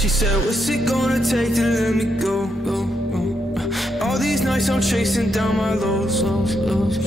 She said, What's it gonna take to let me go? All these nights I'm chasing down my lows.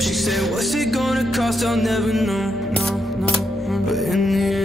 She said, What's it gonna cost? I'll never know. No, no. But in the end,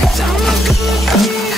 Don't look